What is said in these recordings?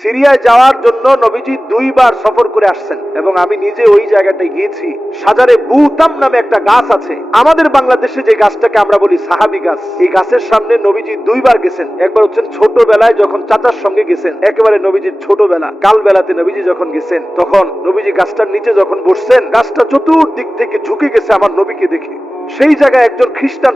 সিরিয়ায় যাওয়ার জন্য নবীজি দুইবার সফর করে আসছেন এবং আমি নিজে ওই জায়গাটায় গিয়েছি। সাজারে বুতাম নামে একটা গাছ আছে। আমাদের বাংলাদেশে যে গাছটাকে আমরা বলি সাহাবি গাছ, এই গাছের সামনে নবীজি দুইবার গেছেন। একবার হচ্ছেন ছোটবেলায় যখন চাচার সঙ্গে গেছেন, একেবারে নবীজির ছোটবেলা কাল বেলাতে নবীজি যখন গেছেন, তখন নবীজি গাছটার নিচে যখন বসছেন, গাছটা চতুর্দিক থেকে ঝুঁকে গেছে আমার নবীকে দেখে। সেই জায়গায় একজন খ্রিস্টান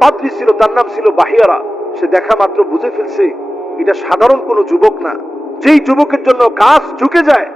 পাদ্রী ছিল, তার নাম ছিল বাহিয়ারা। সে দেখা মাত্র বুঝে ফেলছে, এটা সাধারণ কোনো যুবক না। যেই যুবকের জন্য গাছ ঝুঁকে যায়,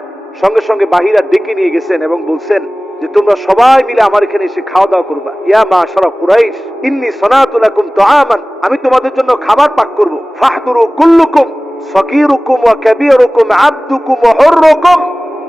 সঙ্গে সঙ্গে বাহিরা ডেকে নিয়ে গেছেন এবং বলছেন যে, তোমরা সবাই মিলে আমার এখানে এসে খাওয়া দাওয়া করবা। ইয়া মা সারা কুরাইশ, ইন্নি সনাতুলাকুম তাআমান আমি তোমাদের জন্য খাবার পাক করব। ফাহদুরু কুল্লুকুম, সগীরুকুম ওয়া কাবীরুকুম, আবদুকুম ওয়া হুররুকুম।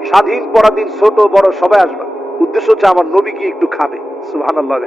স্বাধীন পরাধীন ছোট বড় সবাই আসবা। উদ্দেশ্য হচ্ছে আমার নবী কি একটু খাবে। সুবহানাল্লাহ।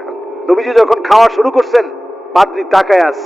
নবীজি যখন খাওয়া শুরু করছেন পাদ্রী তাকায় আস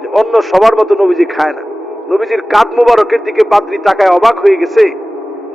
যে, অন্য সবার মতো নবীজি খায় না। নবীজির কাদ মুবারকের দিকে পাদ্রী তাকায় অবাক হয়ে গেছে।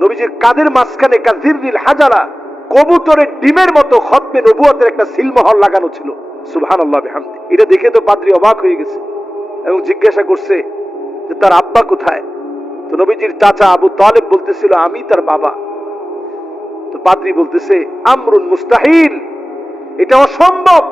নবীজির কাদের মাঝখানে কাজিরনিল হাজালা কবুতরের ডিমের মতো খতমে নবুয়তের একটা সিলমহল লাগানো ছিল। সুবহানাল্লাহ বিহামদি। এটা দেখে তো পাদ্রী অবাক হয়ে গেছে এবং জিজ্ঞাসা করছে যে, তার আব্বা কোথায়? তো নবীজির চাচা আবু তালেব বলতেছিল, আমি তার বাবা। তো পাদ্রী বলতেছে, আমরুন মুস্তাহিল, এটা অসম্ভব।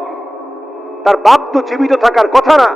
তার বাপ তো জীবিত থাকার কথা না।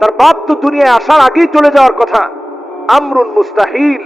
তার বাপ তো দুনিয়ায় আসার আগেই চলে যাওয়ার কথা। আমরুন মুস্তাহিল।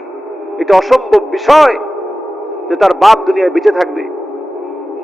এটা অসম্ভব বিষয় যে তার বাপ দুনিয়ায় বেঁচে থাকবে।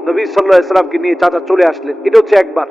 নবী সাল্লাহ ইসলামকে নিয়ে চাচা চলে আসলেন। এটা হচ্ছে একবার।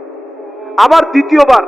আবার দ্বিতীয়বার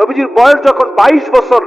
নবীজির বয়স যখন বাইশ বছর,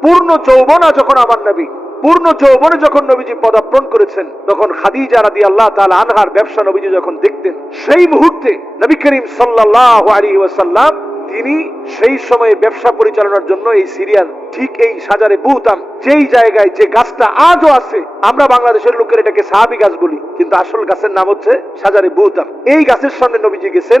পূর্ণ যৌবনা যখন আমার নবী, পূর্ণ যৌবনে যখন নবীজি পদার্পণ করেছেন, তখন খাদিজা রাদি আল্লাহ তাআলা আনহার ব্যবসা নবীজি যখন দেখতেন, সেই মুহূর্তে নবী করিম সাল্লাল্লাহু আলাইহি ওয়াসাল্লাম তিনি সেই সময়ে ব্যবসা পরিচালনার জন্য এই সিরিয়াল, ঠিক এই সাজারে বুহতাম, যেই জায়গায় যে গাছটা আজও আছে, আমরা বাংলাদেশের লোকের এটাকে সাহাবি গাছ বলি, কিন্তু আসল গাছের নাম হচ্ছে সাজারে বুহতাম। এই গাছের সামনে নবীজি গেছেন,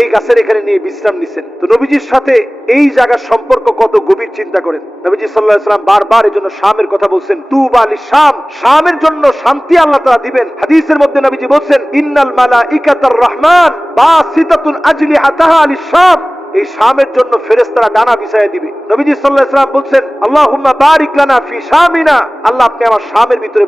এই গাছের এখানে নিয়ে বিশ্রাম নিছেন তো নবীজির সাথে এই জায়গার সম্পর্ক কত গভীর চিন্তা করেন। নবীজি সাল্লাহ সাল্লাম বারবার এই জন্য শামের কথা বলছেন তু বালি শাম, শামের জন্য শান্তি আল্লাহ তারা দিবেন। হাদিসের মধ্যে নবীজি বলছেন, ইন্নাল মালা ইকাতার রহমান বা সিতাতুল আজলি হাতাহা আলী শাম। এই শামের জন্য ফেরেস্তারা ডানা বিছায় দিবে। নবীজি সাল্লাল্লাহু আলাইহি সাল্লাম বলছেন, আল্লাহুম্মা বারিক লানা ফি শামিনা। আল্লাহ আপনি আমার শামের ভিতরে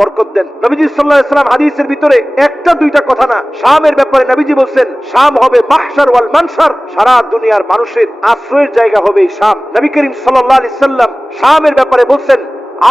বরকত দেন। নবীজি সাল্লাল্লাহু আলাইহি সাল্লাম হাদিসের ভিতরে একটা দুইটা কথা না, শামের ব্যাপারে নবীজি বলছেন, শাম হবে মাহশার ওয়াল মানসার সারা দুনিয়ার মানুষের আশ্রয়ের জায়গা হবে এই শাম। নবী করিম সাল্লাল্লাহু আলাইহি সাল্লাম শামের ব্যাপারে বলছেন,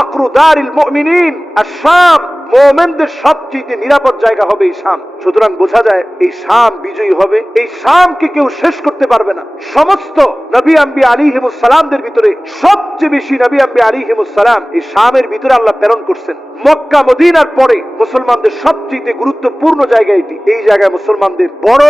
আকরু দারিল মুমিনিন আর শাম মোমেনদের সবচেয়ে নিরাপদ জায়গা হবে এই শাম। সুতরাং বোঝা যায় এই শাম বিজয়ী হবে। এই শামকে কেউ শেষ করতে পারবে না। সমস্ত নবী আম্বি আলী সালামদের ভিতরে সবচেয়ে বেশি নবী আম্বি আলী সালাম এই শামের ভিতরে আল্লাহ প্রেরণ করছেন। মক্কা, মদিনার পরে মুসলমানদের সবচেয়ে গুরুত্বপূর্ণ জায়গা এটি। এই জায়গায় মুসলমানদের বড়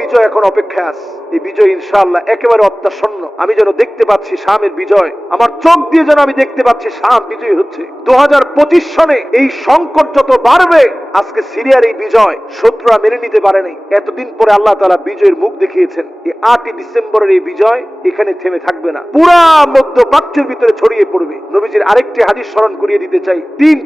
বিজয় এখন অপেক্ষায় আছে। এই বিজয় ইনশাআল্লাহ একেবারে অত্যাসন্ন আমি যেন দেখতে পাচ্ছি শামের বিজয়। আমার চোখ দিয়ে যেন আমি দেখতে পাচ্ছি শাম বিজয় হচ্ছে। দু হাজার পঁচিশ সনে এই সংকট যত বাড়বে। আজকে সিরিয়ার এই বিজয় শত্রুরা মেনে নিতে পারে নাই। এতদিন পরে আল্লাহ তালা বিজয়ের মুখ দেখিয়েছেন এই আটই ডিসেম্বরের এই বিজয় এখানে থেমে থাকবে না। পুরা মধ্য প্রাচ্যের ভিতরে ছড়িয়ে পড়বে। নবীজির আরেকটি হাদিস স্মরণ করিয়ে দিতে চাই। তিন,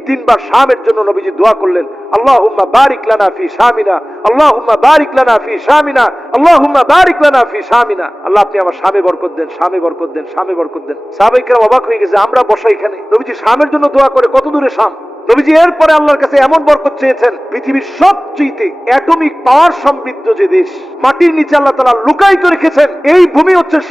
তিনবার শামের জন্য নবীজি দোয়া করলেন আল্লাহ হুম্মা বারিক লানা ফি শামিনা আল্লাহ হুম্মা বারিক লানা ফি শামিনা আল্লাহ হুম্মা বারিক লানা ফি শামিনা। আল্লাহ, আপনি আমার শামে বরকত দেন, শামে বরকত দেন, শামে বরকত দেন। সাহাবাইকেরা অবাক হয়ে গেছে, আমরা বসা এখানে? নবীজি শামের জন্য দোয়া করে কত দূরে শাম? নবীজি এরপরে আল্লাহর কাছে এমন বরকত চেয়েছেন, পৃথিবীর সবচেয়ে অ্যাটমিক পাওয়ার সমৃদ্ধ যে দেশ। মাটির নিচে আল্লাহ তালা লুকায়িত রেখেছেন, এই ভূমি হচ্ছে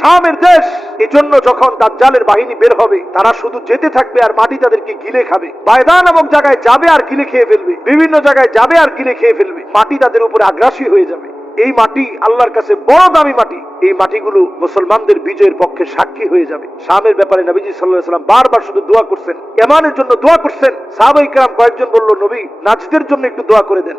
শামের দেশ। এজন্য যখন তার জালের বাহিনী বের হবে, তারা শুধু যেতে থাকবে আর মাটি তাদেরকে গিলে খাবে। বায়দা নামক জায়গায় যাবে আর গিলে খেয়ে ফেলবে। বিভিন্ন জায়গায় যাবে আর গিলে খেয়ে ফেলবে। মাটি তাদের উপরে আগ্রাসী হয়ে যাবে। এই মাটি আল্লাহর কাছে বড় দামি মাটি। এই মাটিগুলো মুসলমানদের বিজয়ের পক্ষে সাক্ষী হয়ে যাবে। শামের ব্যাপারে নবীজি সাল্লাহ সাল্লাম বারবার শুধু দোয়া করছেন। এমানের জন্য দোয়া করছেন। সাহাবাই কালাম কয়েকজন বলল, নবী, নাজদের জন্য একটু দোয়া করে দেন।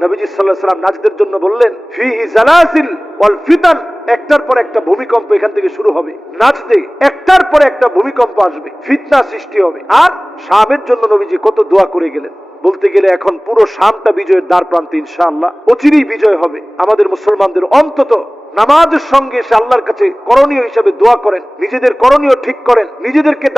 নবীজি সাল্লাহ সাল্লাম নাজদের জন্য বললেন, ফিহি জালাসিল ওয়াল ফিতান। একটার পর একটা ভূমিকম্প এখান থেকে শুরু হবে। নাচতে একটার পর একটা ভূমিকম্প আসবে। ফিতনা সৃষ্টি হবে। আর শামের জন্য নবীজি কত দোয়া করে গেলেন। বলতে গেলে এখন পুরো শামটা বিজয়ের দ্বার প্রান্তে ইনশাআল্লাহ। অচিরেই বিজয় হবে আমাদের মুসলমানদের অন্তত। নামাজের সঙ্গে এসে আল্লাহর কাছে করণীয় হিসেবে দোয়া করেন, নিজেদের করণীয় ঠিক করেন, নিজেদেরকে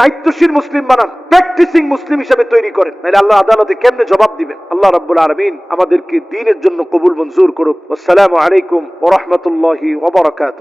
দায়িত্বশীল মুসলিম বানান, প্র্যাকটিসিং মুসলিম হিসেবে তৈরি করেন। নাহলে আল্লাহ আদালতে কেমনে জবাব দিবেন? আল্লাহ রাব্বুল আলমিন আমাদেরকে দিনের জন্য কবুল মঞ্জুর করুক। আসসালামু আলাইকুম ওরহমতুল্লাহি ওবরাকাত